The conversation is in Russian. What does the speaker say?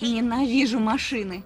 Ненавижу машины.